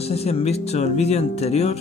sé si han visto el vídeo anterior,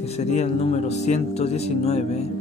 que sería el número 119,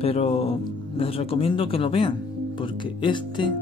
pero les recomiendo que lo vean, porque este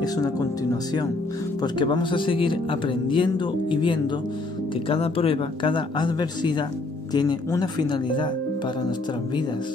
es una continuación, porque vamos a seguir aprendiendo y viendo que cada prueba, cada adversidad tiene una finalidad para nuestras vidas.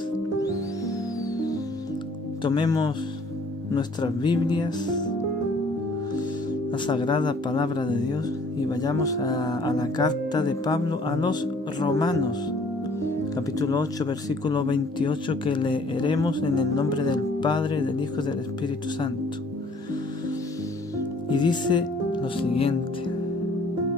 Tomemos nuestras Biblias, la sagrada palabra de Dios y vayamos a, la carta de Pablo a los romanos, capítulo 8, versículo 28 que leeremos en el nombre del Padre, del Hijo y del Espíritu Santo. Y dice lo siguiente,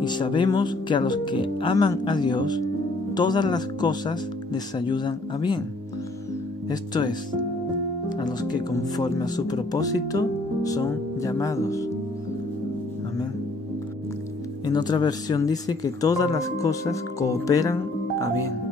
y sabemos que a los que aman a Dios, todas las cosas les ayudan a bien. Esto es, a los que conforme a su propósito son llamados. En otra versión dice que todas las cosas cooperan a bien.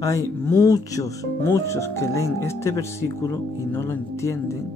Hay muchos, muchos que leen este versículo y no lo entienden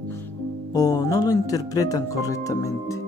o no lo interpretan correctamente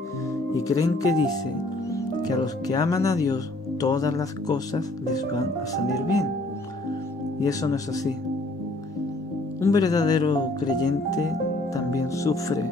y creen que dice que a los que aman a Dios todas las cosas les van a salir bien. Y eso no es así. Un verdadero creyente también sufre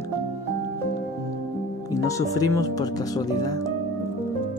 no sufrimos por casualidad.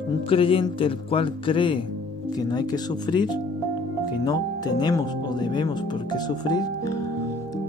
Un creyente el cual cree que no hay que sufrir, que no tenemos o debemos por qué sufrir,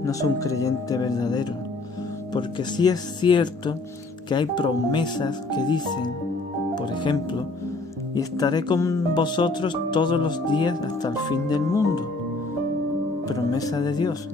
no es un creyente verdadero porque sí es cierto que hay promesas que dicen, por ejemplo, y estaré con vosotros todos los días hasta el fin del mundo. Promesa de Dios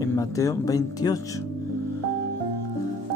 en Mateo 28.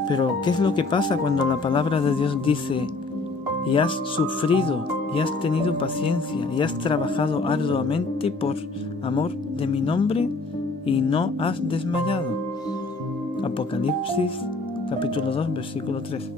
Pero, ¿qué es lo que pasa cuando la palabra de Dios dice, y has sufrido, y has tenido paciencia, y has trabajado arduamente por amor de mi nombre, y no has desmayado? Apocalipsis capítulo 2 versículo 3.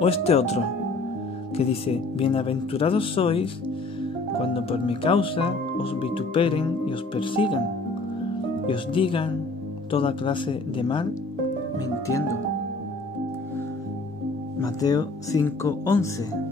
O este otro que dice, bienaventurados sois cuando por mi causa os vituperen y os persigan y os digan toda clase de mal mintiendo. Mateo 5:11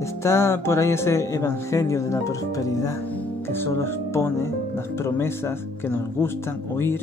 Está por ahí ese evangelio de la prosperidad que solo expone las promesas que nos gustan oír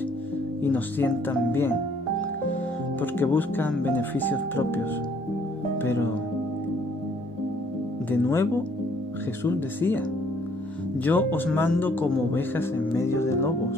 y nos sientan bien, porque buscan beneficios propios. Pero, de nuevo, Jesús decía, yo os mando como ovejas en medio de lobos.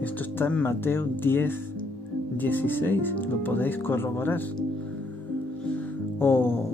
Esto está en Mateo 10, 16, lo podéis corroborar. O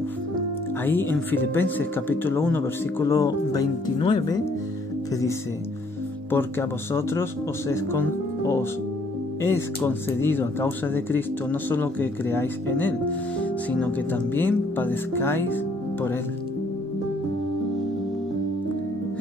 ahí en Filipenses capítulo 1, versículo 29, que dice, porque a vosotros os es, es concedido a causa de Cristo no solo que creáis en Él, sino que también padezcáis por Él.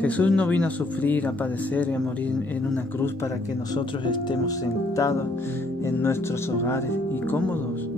Jesús no vino a sufrir, a padecer y a morir en una cruz para que nosotros estemos sentados en nuestros hogares y cómodos,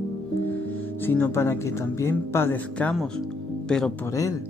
sino para que también padezcamos, pero por Él.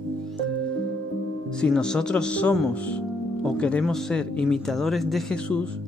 Si nosotros somos o queremos ser imitadores de Jesús,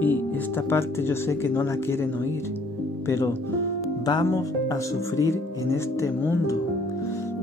y esta parte yo sé que no la quieren oír, pero vamos a sufrir en este mundo,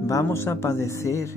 vamos a padecer,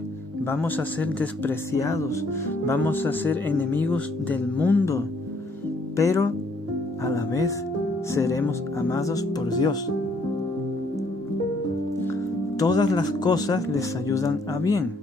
vamos a ser despreciados, vamos a ser enemigos del mundo, pero a la vez seremos amados por Dios. Todas las cosas les ayudan a bien.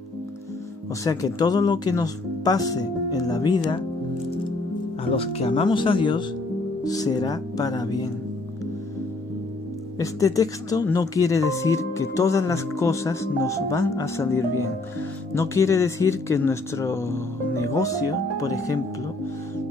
O sea que todo lo que nos pase en la vida, a los que amamos a Dios, será para bien. Este texto no quiere decir que todas las cosas nos van a salir bien. No quiere decir que nuestro negocio, por ejemplo,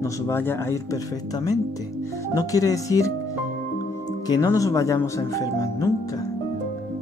nos vaya a ir perfectamente. No quiere decir que no nos vayamos a enfermar nunca.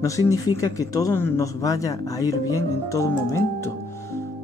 No significa que todo nos vaya a ir bien en todo momento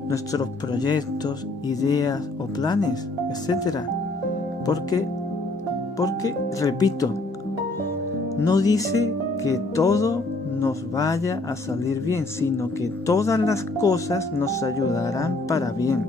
nuestros proyectos, ideas o planes, etc. Porque, porque, repito, no dice que todo nos vaya a salir bien, sino que todas las cosas nos ayudarán para bien.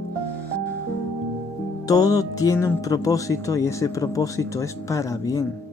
Todo tiene un propósito y ese propósito es para bien.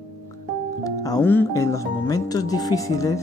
aún en los momentos difíciles,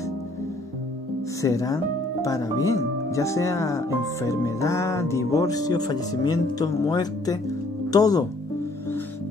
serán para bien, ya sea enfermedad, divorcio, fallecimiento, muerte, todo.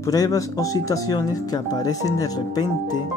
Pruebas o situaciones que aparecen de repente,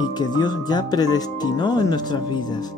y que Dios ya predestinó en nuestras vidas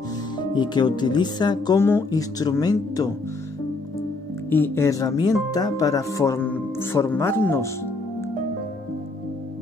y que utiliza como instrumento y herramienta para formarnos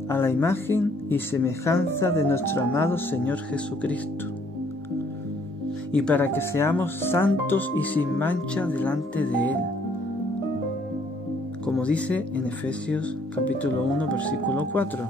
a la imagen y semejanza de nuestro amado Señor Jesucristo, y para que seamos santos y sin mancha delante de Él, como dice en Efesios capítulo 1 versículo 4.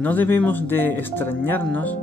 No debemos de extrañarnos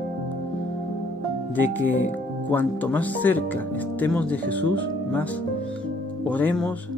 de que cuanto más cerca estemos de Jesús, más oremos,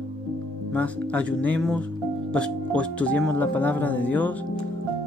más ayunemos, pues, o estudiemos la palabra de Dios,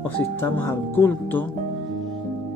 o si estamos al culto,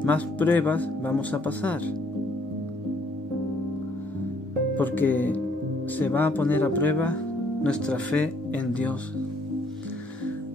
más pruebas vamos a pasar. Porque se va a poner a prueba nuestra fe en Dios.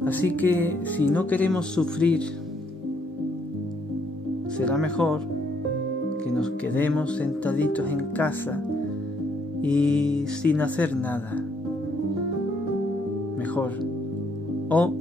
Así que si no queremos sufrir, será mejor que nos quedemos sentaditos en casa y sin hacer nada. Mejor. O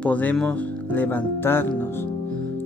podemos levantarnos,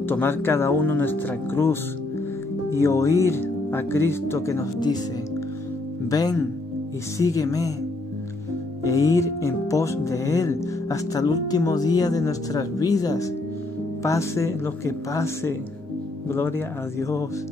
tomar cada uno nuestra cruz y oír a Cristo que nos dice, ven y sígueme, e ir en pos de Él hasta el último día de nuestras vidas, pase lo que pase. Gloria a Dios.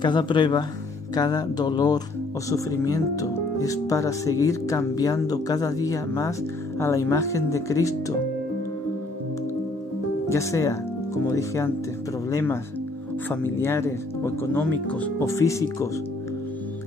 Cada prueba, cada dolor o sufrimiento es para seguir cambiando cada día más a la imagen de Cristo. Ya sea, como dije antes, problemas familiares o económicos o físicos.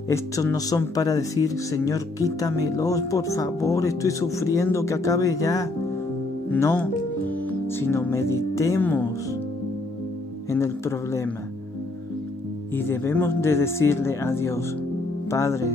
Estos no son para decir, Señor, quítamelos, por favor, estoy sufriendo, que acabe ya. No, sino meditemos en el problema y debemos de decirle a Dios, Padre,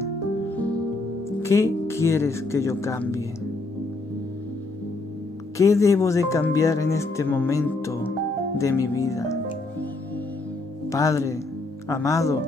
¿qué quieres que yo cambie? ¿Qué debo de cambiar en este momento de mi vida? Padre, amado,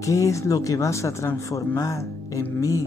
¿qué es lo que vas a transformar en mí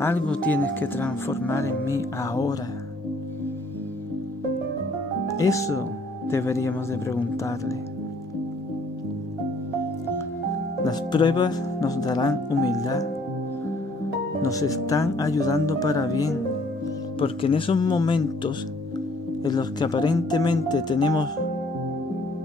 algo tienes que transformar en mí ahora. Eso deberíamos de preguntarle. Las pruebas nos darán humildad, nos están ayudando para bien, porque en esos momentos en los que aparentemente tenemos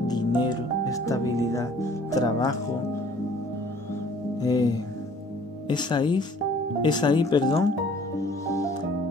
dinero, estabilidad, trabajo, eh, es ahí es ahí, perdón,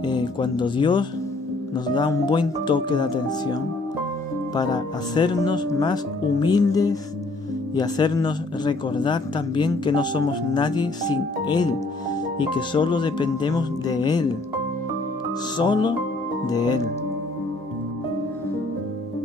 eh, cuando Dios nos da un buen toque de atención para hacernos más humildes y hacernos recordar también que no somos nadie sin Él y que solo dependemos de Él, solo de Él.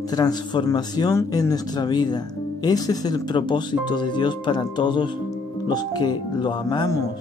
Transformación en nuestra vida. Ese es el propósito de Dios para todos los que lo amamos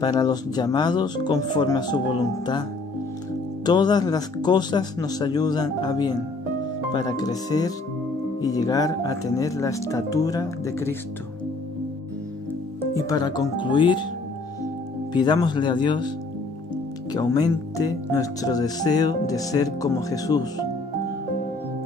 para los llamados conforme a su voluntad. Todas las cosas nos ayudan a bien para crecer y llegar a tener la estatura de Cristo. Y para concluir, pidámosle a Dios que aumente nuestro deseo de ser como Jesús,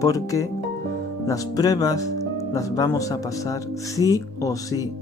porque las pruebas las vamos a pasar sí o sí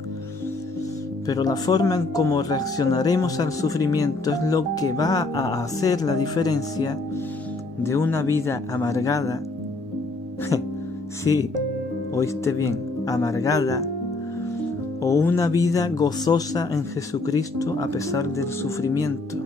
pero la forma en cómo reaccionaremos al sufrimiento es lo que va a hacer la diferencia de una vida amargada. sí, oíste bien, amargada, o una vida gozosa en Jesucristo a pesar del sufrimiento.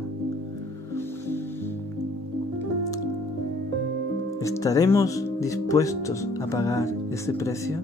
¿Estaremos dispuestos a pagar ese precio?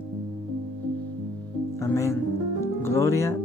Amén. Gloria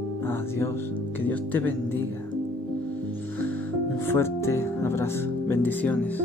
Dios, que Dios te bendiga. Un fuerte abrazo, bendiciones.